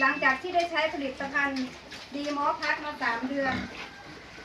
หลังจากที่ได้ใช้ผลิตภัณฑ์ดีมอพัทมาสามเดือน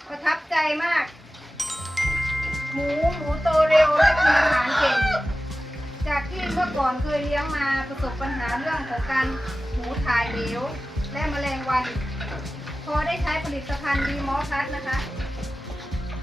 ประทับใจมาก หมูหมูโตเร็วและกินอาหารเก่ง จากที่เมื่อก่อนเคยเลี้ยงมาประสบปัญหาเรื่องของการหมูถ่ายเหลวและแมลงวัน พอได้ใช้ผลิตภัณฑ์ดีมอพัทนะคะ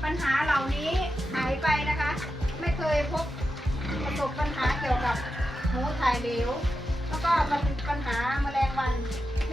ปัญหาเหล่านี้หายไปนะคะ ไม่เคยพบประสบปัญหาเกี่ยวกับหมูถ่ายเหลว แล้วก็ปัญหาแมลง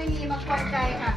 ม่มีมากวนใจค่ะ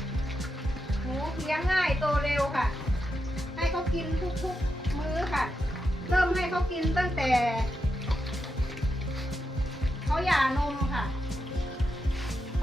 หมูเลี้ยงง่ายโตเร็วค่ะ ให้เขากินทุกๆมื้อค่ะ เริ่มให้เขากินตั้งแต่ เขาหย่านมค่ะ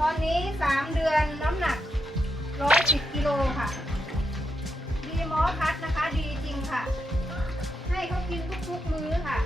ตอนนี้สามเดือนน้ำหนักร้อยสิบกิโลค่ะ ดีมอพัดนะคะ ดีจริงค่ะ ให้เขากินทุกๆมื้อค่ะ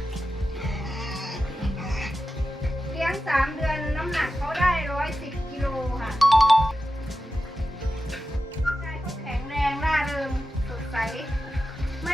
เลี้ยงสามเดือนน้ำหนัก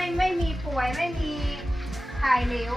ไม่ไม่มีป่วยไม่มีถ่ายเหลว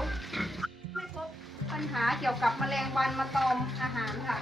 ไม่พบปัญหาเกี่ยวกับแมลงวันมาตอมอาหารค่ะ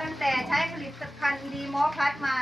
ตั้งแต่ใช้ผลิตภัณฑ์ดีมอพัดมา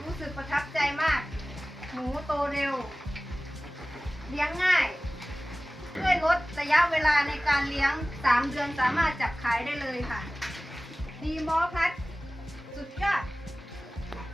รู้สึกประทับใจมาก หมูโตเร็ว เลี้ยงง่ายช่วยลดระยะเวลาในการเลี้ยง 3 เดือนสามารถจับขายได้เลยค่ะ ดีมอพัดสุดยอด